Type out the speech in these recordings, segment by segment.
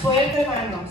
fuerte, hermanos.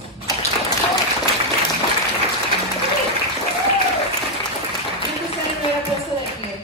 Yo que puesto de pie.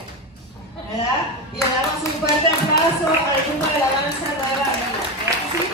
¿Verdad? Y le damos un fuerte aplauso al grupo de Nueva Vida. ¿verdad que sí?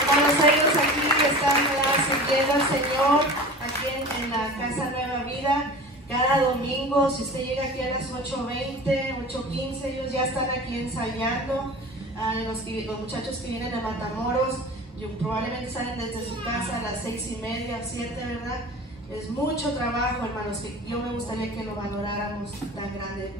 Hermanos, ellos aquí están sirviendo al Señor, aquí en la Casa Nueva Vida. Cada domingo, si usted llega aquí a las 8.20, 8.15, ellos ya están aquí ensayando. Ah, los, los muchachos que vienen de Matamoros, yo, probablemente salen desde su casa a las seis y media, siete, ¿verdad? Es mucho trabajo, hermanos, que yo me gustaría que lo valoráramos tan grande,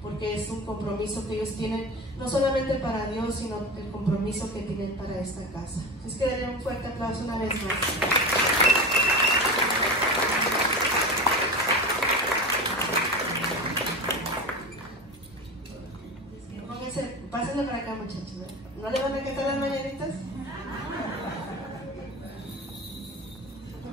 porque es un compromiso que ellos tienen, no solamente para Dios, sino el compromiso que tienen para esta casa. Es que denle un fuerte aplauso una vez más. Pásenle para acá, muchachos. ¿eh? ¿No le van a cantar las mañanitas?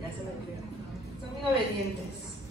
Ya se me creo. Son muy obedientes.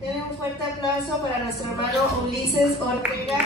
Denle un fuerte aplauso para nuestro hermano Ulises Ortega.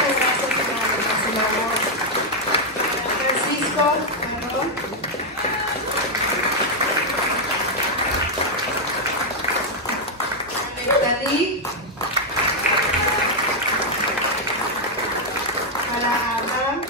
Muchas gracias, hermano. Francisco, perdón. Dalí. Para Abraham.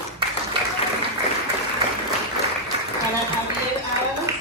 Para Javier Ábalos.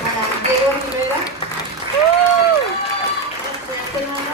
Para Diego Rivera. Este, hermano,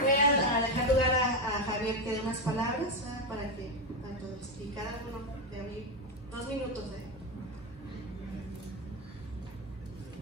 Voy a a dejar lugar a, a Javier que dé unas palabras ¿verdad? para que tanto y cada uno de abrir dos minutos. ¿eh?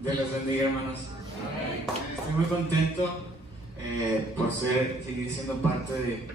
Dios los bendiga, hermanos. Estoy muy contento eh, por ser, seguir siendo parte de,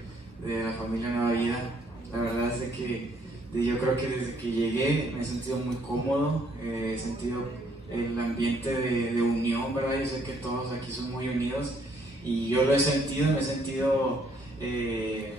de la familia Nueva Vida. La verdad es de que de- yo creo que desde que llegué me he sentido muy cómodo, eh, he sentido el ambiente de, de unión, ¿verdad? Yo sé que todos aquí son muy unidos y yo lo he sentido, me he sentido eh,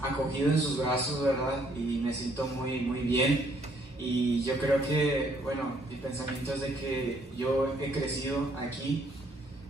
acogido en sus brazos, ¿verdad? Y me siento muy, muy bien. Y yo creo que, bueno, mi pensamiento es de que yo he crecido aquí,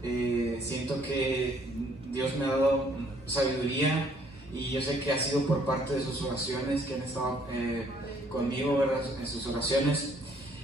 eh, siento que Dios me ha dado sabiduría y yo sé que ha sido por parte de sus oraciones que han estado eh, conmigo, ¿verdad? En sus oraciones.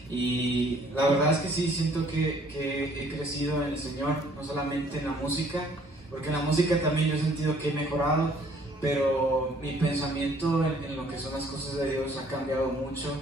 Y la verdad es que sí, siento que, que he crecido en el Señor, no solamente en la música, porque en la música también yo he sentido que he mejorado, pero mi pensamiento en, lo que son las cosas de Dios ha cambiado mucho.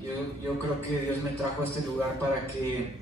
Yo, creo que Dios me trajo a este lugar para que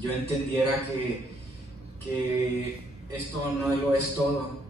yo entendiera que, que esto no lo es todo,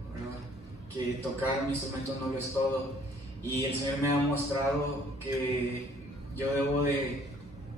que tocar mi instrumento no lo es todo. Y el Señor me ha mostrado que yo debo de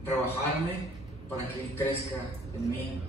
rebajarme para que Él crezca en mí.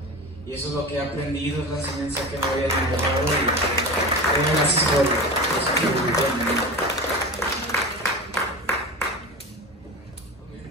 Y eso es lo que he aprendido, es la enseñanza que me había dejado. Y gracias por, sabiduría.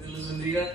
Dios les bendiga.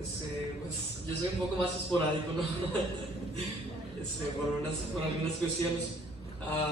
Este, pues, yo soy un poco más esporádico, ¿no? Este, por, unas, por algunas cuestiones.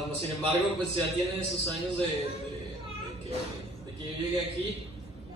Pues, sin embargo, pues ya tiene sus años de, de- de que, de que yo llegué aquí.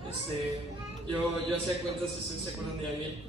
Este, yo, yo hacía cuentas, si se acuerdan de alguien,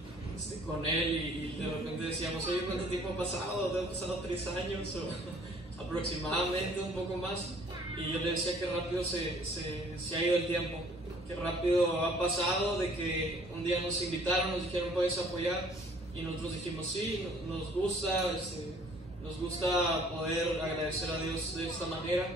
con él y, y de repente decíamos, oye, ¿cuánto tiempo ha pasado? ¿Han pasado tres años o aproximadamente un poco más? Y yo le decía que rápido se, se, se ha ido el tiempo, que rápido ha pasado de que un día nos invitaron, nos dijeron puedes apoyar y nosotros dijimos sí, nos gusta, este, nos gusta poder agradecer a Dios de esta manera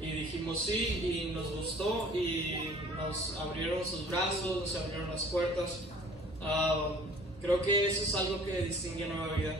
y dijimos sí y nos gustó y nos abrieron sus brazos, nos abrieron las puertas. Ah, creo que eso es algo que distingue a Nueva Vida.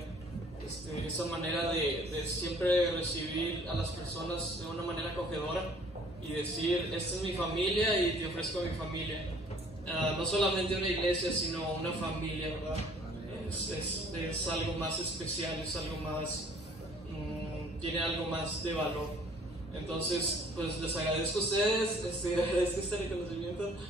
Este, esa manera de, de siempre recibir a las personas de una manera acogedora y decir, esta es mi familia y te ofrezco mi familia. Ah, no solamente una iglesia, sino una familia, ¿verdad? Es, es- es algo más especial, es algo más, mm, tiene algo más de valor. Entonces, pues les agradezco a ustedes, este, agradezco este reconocimiento,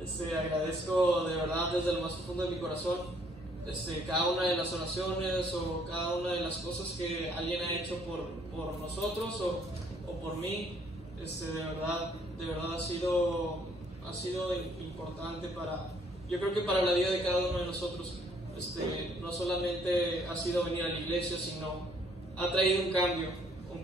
este, agradezco de verdad desde lo más profundo de mi corazón este, cada una de las oraciones o cada una de las cosas que alguien ha hecho por, por nosotros o, o por mí, este, de verdad, de verdad ha sido, ha sido importante para, yo creo que para la vida de cada uno de nosotros. Este, no solamente ha sido venir a la iglesia, sino ha traído un cambio, un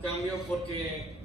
cambio porque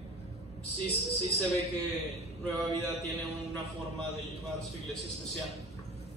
sí, sí se ve que Nueva Vida tiene una forma de llevar su iglesia especial.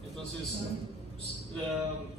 Entonces,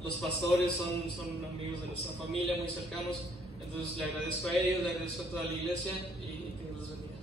los pastores son, son amigos de nuestra familia, muy cercanos. Entonces, le agradezco a ellos, le agradezco a toda la iglesia y que Dios los bendiga.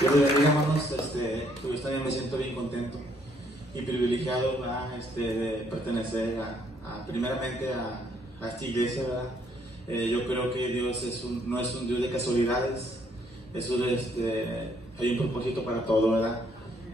Dios les bendiga, hermanos. Este, yo también me siento bien contento y privilegiado este, de pertenecer a, primeramente a, a, esta iglesia. ¿verdad? Eh, yo creo que Dios es un, no es un Dios de casualidades, es este, hay un propósito para todo, ¿verdad?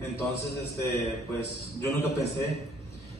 Entonces, este, pues yo nunca pensé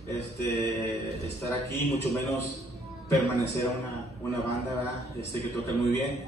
este, estar aquí, mucho menos permanecer a una, una banda ¿verdad? Este, que toca muy bien.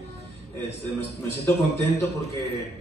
Este, me, siento contento porque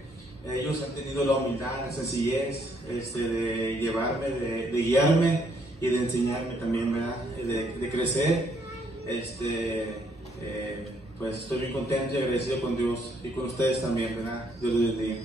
ellos han tenido la humildad, la sencillez este, de llevarme, de, guiarme y de enseñarme también, ¿verdad? De, de crecer. Este, eh, pues estoy muy contento y agradecido con Dios y con ustedes también, ¿verdad? Dios les bendiga.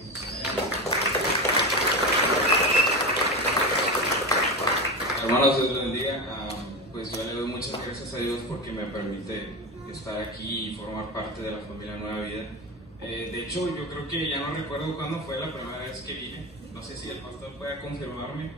Hermanos, Dios les bendiga. Ah, pues yo le doy muchas gracias a Dios porque me permite estar aquí y formar parte de la familia Nueva Vida. Eh, de hecho, yo creo que ya no recuerdo cuándo fue la primera vez que vine. No sé si el pastor puede confirmarme.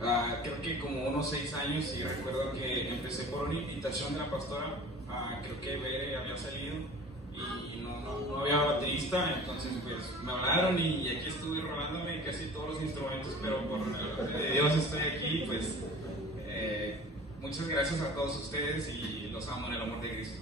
Ah, creo que como unos seis años y recuerdo que empecé por una invitación de la pastora, ah, creo que Bere había salido y no, no, había baterista, entonces pues me hablaron y, aquí estuve rolándome casi todos los instrumentos, pero por de Dios estoy aquí, pues eh, muchas gracias a todos ustedes y los amo en el amor de Cristo.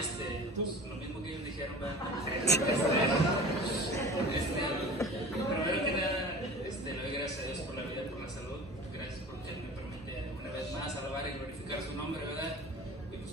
Este, pues, lo mismo que ellos dijeron,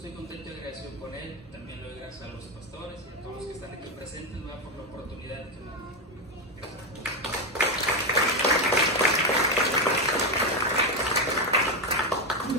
estoy contento y agradecido con él. También lo doy gracias a los pastores y a todos los que están aquí presentes ¿verdad? por la oportunidad que me dan.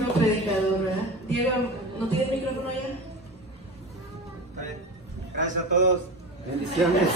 No predicador, ¿verdad? Diego, ¿no tienes micrófono ya? Gracias a todos. Bendiciones.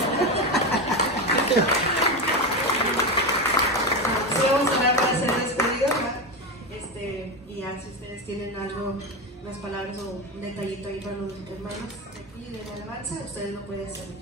Sí, vamos a hablar para ser despedidos. Este, y ya si ustedes tienen algo unas palabras o un detallito ahí para los hermanos aquí de la alabanza, ustedes lo pueden hacer.